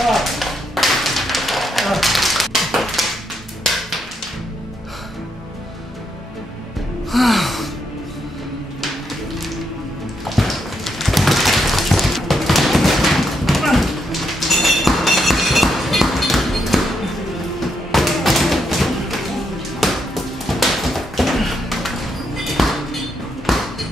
啊。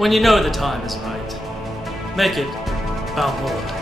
When you know the time is right. Make it Balmora.